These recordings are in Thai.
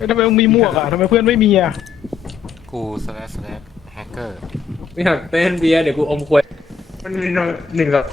เอ้ยทำไมมึงมีหมวกอะทำไมเพื่อนไม่มีอะกูสแลสแลสแฮกเกอร์ไม่อยากเต้นเบียร์เดี๋ยวกูอมควยมันมีหนึ่งกับ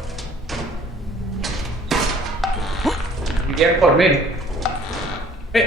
เบียร์กดไม่เห็นเอ๊ะ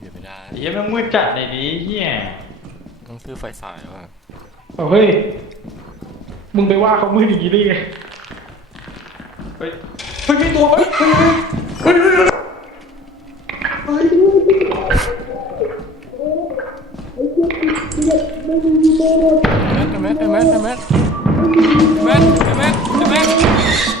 อยู่ไม่ได้เฮียแม่งมืดจัดในนี้เฮียต้องซื้อไฟฉายว่ะเอาเฮ้ย มึงไปว่าเขามืออย่างนี้ได้ไงเฮ้ยเฮ้ยมีตัวเฮ้ยเฮ้ยเฮ้ยเฮ้ย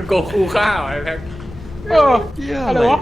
นโกคูฆ่าเหรอไอ้แพ็คเอออะไรวะ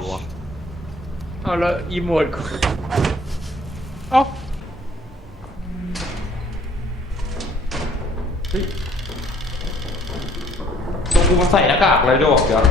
เอาแล้วอีโมดกูเอ้าตัวกูมันใส่หน้ากากอะไรด้วยวะเดี๋ยว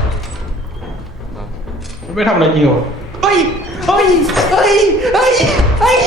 มันไม่ทำอะไรจริงเหรอเฮ้ย เฮ้ย เฮ้ย เฮ้ย เฮ้ย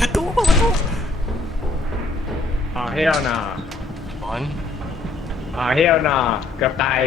ประตูประตูอ่าเฮลนาบอล อ่าเฮลนาเกือบตาย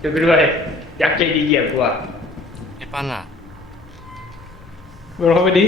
ช่วยไปด้วยยักษ์ใจดีเหยียบกูอะไอ้ปั้นอะเดี๋ยวเราเข้าไปดิ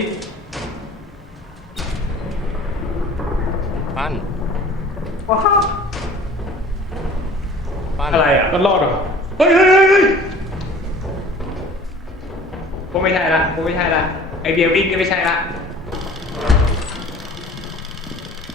ปั้นว้าวปั้นอะไรอะมันรอดเหรอเฮ้ยเฮ้ยเฮ้ยเฮ้ยกูไม่ใช่ละกูไม่ใช่ละไอเบียร์วิ่งก็ไม่ใช่ละ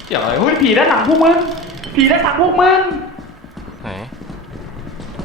เดี๋ยวอะไรเฮ้ยผีด้านหลังพวกมึงผีด้านหลังพวกมึงไหน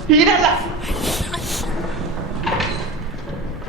ผีด้านหลัง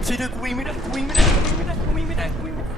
ช่วยด้วยกูวิ่งไม่ได้กูวิ่งไม่ได้กูวิ่งไม่ได้กูวิ่งไม่ได้กูวิ่งไม่ได้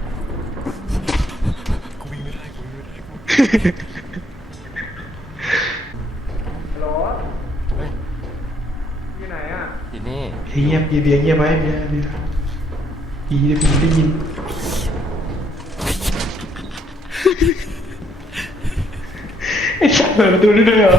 กูวิ่งไม่ได้กูวิ่งไม่ได้กูฮัลโหลเฮ้ยอยู่ไหนอะอยู่นี่เงียบเบียร์เบียร์เงียบไว้เบียร์เบียร์ผีเดี๋ยวผีได้ยินไอ้สัตว์เปิดประตูได้ด้วยเหรอ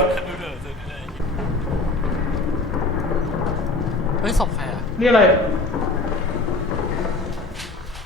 เฮ้ยศพใครอะ นี่อะไร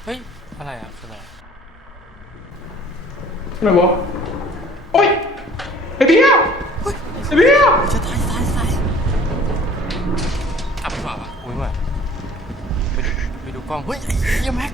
เฮ้ย อะไรอะคืออะไรอะไรวะโอ๊ยไอ้เบียร์ไอ้เบียร์จะตายตายตายอับดีกว่าวะกูไม่ไหวไปดูไปดูกล้อง เฮ้ยไอ้เหี้ยแม็ก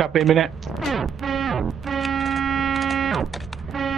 กลับเป็นไหมเนี่ย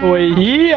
โอ้ยเฮีย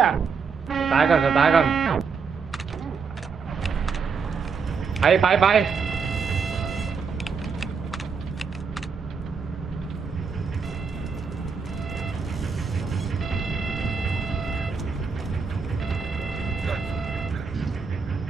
สตาร์ทก่อนสตาร์ทก่อนไปไปไป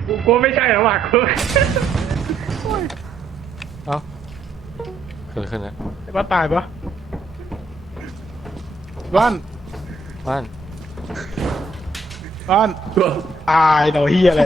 กูกูไม่ใช่หรอวะกู เอ้า เกิดอะไรขึ้นแล้วไอ้บ้านตายปะบ้านบ้านบ้านตัวอายเราเฮียอะไร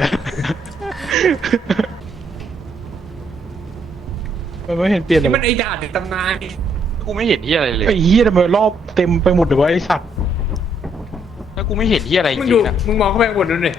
มันไม่เห็นเปลี่ยนเลนี่ยมันไอ้ด่าถึงตำนานนี่กูไม่เห็นที่อะไรเลยไอ้เฮียทำไมรอบเต็มไปหมดเลยวะไอ้สัตว์แล้วกูไม่เห็นที่อะไรจมึงริดูงๆนะมึงมองเข้าไปข้างบนนู้นดิ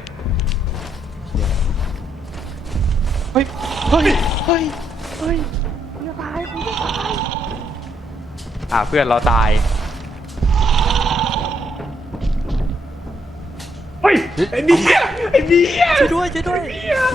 เฮ้ยเฮ้ยเฮ้ย อ่าเพื่อนเราตาย เฮ้ยไอ้เบี้ยไอ้เบี้ยช่วยด้วยช่วยด้วย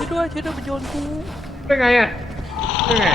ช่วยด้วยช่วยด้วยมันโยนกูเป็นไงอะเป็นไง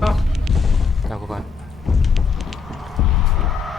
เอ้าตามกูก่อน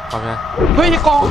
พร้อมยังเฮ้ยกอง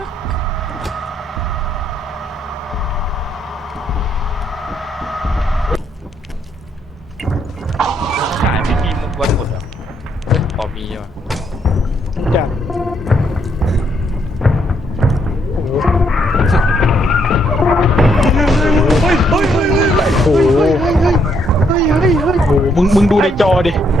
ดูในจอดิ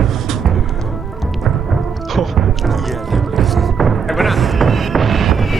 โอ้โหเหี้ยไอ้มันอะ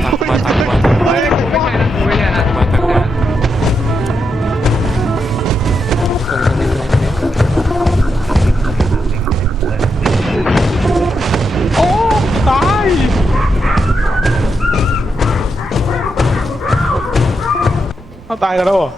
ตักมาตักมาตักมาเฮ้ยกูไม่ใช่นะกูไม่ใช่นะมาตักมาโอ้ตายเอาตายกันแล้วเหรอ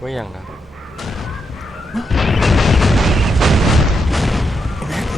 ไม่ยังนะ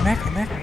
แม็กแม็กแม็ก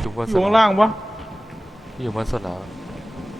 อยู่บนอสุยู่ดข้างล่างปะอยู่บนสุดแล้ว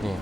นี่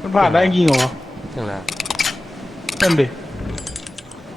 มันผ่านได้จริงเหรอถึงแล้ว นั่นดิ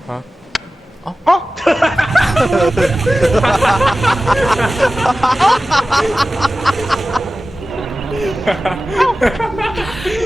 ฮะ อ๋อ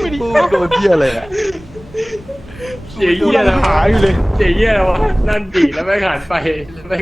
ไม่ดี โดนเพี้ยอะไรอะ เสียกูเยี่ยกำลัแล้วงหาอยู่เลยเสียเยี่ยแล้ววะนั่นดีแล้วไม่หันไปแล้วไม่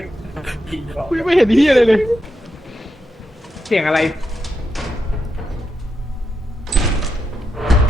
กินก่อนกูยังไม่เห็นที่อะไรเลย เสียงอะไร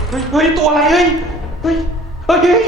เฮ้ยเฮ้ยตัวอะไรเฮ้ยเฮ้ยเฮ้ยเฮ้ย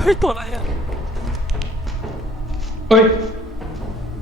เฮ้ยตัวอะไรอะเฮ้ย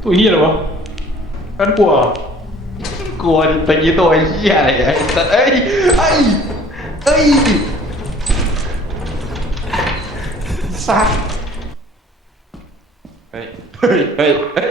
ตัวเฮียอะไรวะนั่นกลัวเหรอกลัวตะกี้ตัวไอ้เฮียอะไรไอ้สัตว์เอ้ยเอ้ยเอ้ย สัตว์เฮ้ย เฮ้ย เฮ้ย เฮ้ย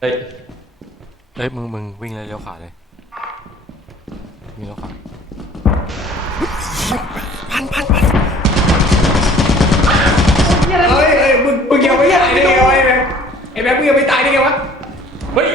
เฮ้ย เอ้ยมึงมึงวิ่งเลยเลี้ยวขวาเลยวิ่งเลี้ยวขวาพันพันพันเฮ้ยเฮ้ยมึงมึงยังไม่ตายได้ไงวะไอ้แม็กไอ้แม็กมึงยังไม่ตายได้ไงวะ เฮ้ย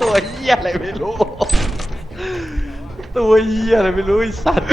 ตัวเฮียอะไรไม่รู้ ตัวเฮียอะไรไม่รู้ไอ้สัตว์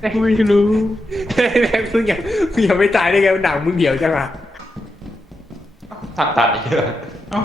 ไม่รู้ไอ้แม็กมึงยังมึงยังไม่ตายได้ไงหนังมึงเหี่ยวจังอะตัดตัดอีกแล้วเอ้า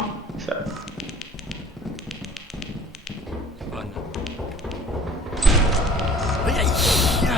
สัตว์เบิร์นเฮ้ยไอ้เหี้ย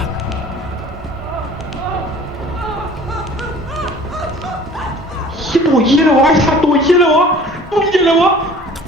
เฮียตัวเฮียอะไรวะไอ้สัตว์ตัวเฮียอะไรวะตัวเฮียอะไรวะ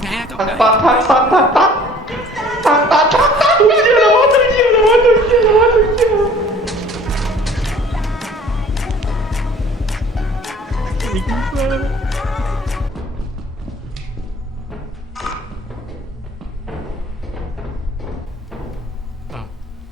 แม่กับตัดตัดตัดตัดตัด สั่งตาช็อกตาตัวเดียวแล้วว่าตัวที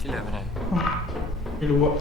่ไหนไม่รู้อะ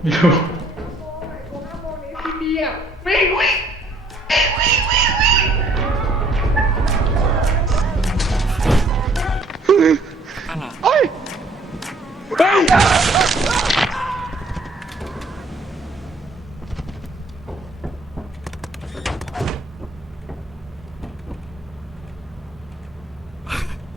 ไม่รู้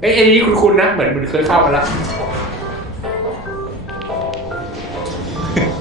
เอ้ยไอ้นี้คุณคุณนะ เหมือนมึงเคยเข้ามาแล้ว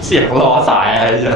เสียงรอสายอะไรจ้ะ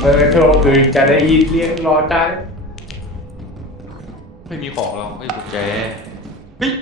เออโทรคือจะได้ยินเรียกรอใจไม่มีของแล้วไม่กุญแจเฮ้ย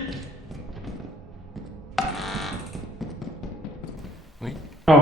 เฮ้ยเอ้า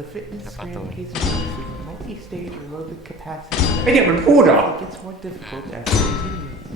The fitness Dapat strand tuh. case releases multi-stage aerobic capacity ไอ้เด็กมันพูดเหรอ that gets more difficult as it continues.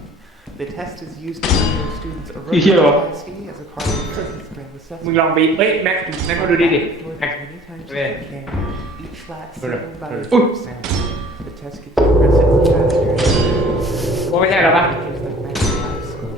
The test is used to measure students' aerobic Iya. capacity as a part of the fitness strand มึง assessment. ลองไปเฮ้ยแม็กแม็กมาดูดิดิ More แม็ก than many times as Yeah. you can, each flat Hold up, settled by hold a up. percent. The test gets progressively faster as ว่าไม่ใช่หรอปะ features like night life scope.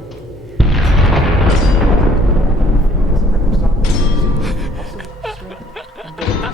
Fitness Microsoft also strength, ability,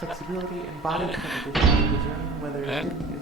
flexibility, and body composition to determine whether a student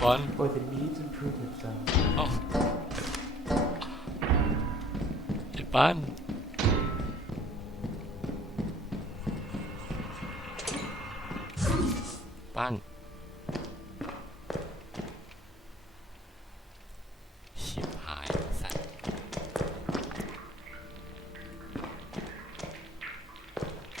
Fun. the needs improve themselves. Oh. Fun.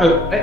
เออเอ้ย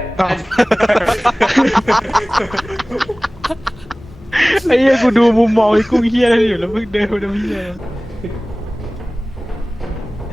ไอ้เหี้ยกูดูมุมมองไอ้กุ้งเฮียนั่นอยู่แล้วมึงเดินมาดูเฮีย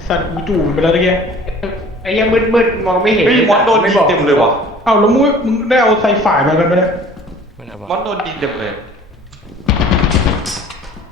สัตว์กูจู่มันไปแล้วตะเกียไอ้เหี้ยังมืดมืดๆมองไม่เห็นเฮ้ยมอสโดนไม่ยิบงอกเต็มเลยว่ะเอ้าแล้วมึงมึงได้เอาไซฝ่ายมากันไหมเนี่ยมันเอามอสโดนยิงเต็มเลย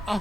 เอ้า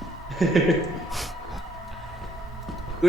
กู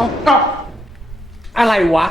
ดบากูดบายเอ้าเอ้าอะไรวะ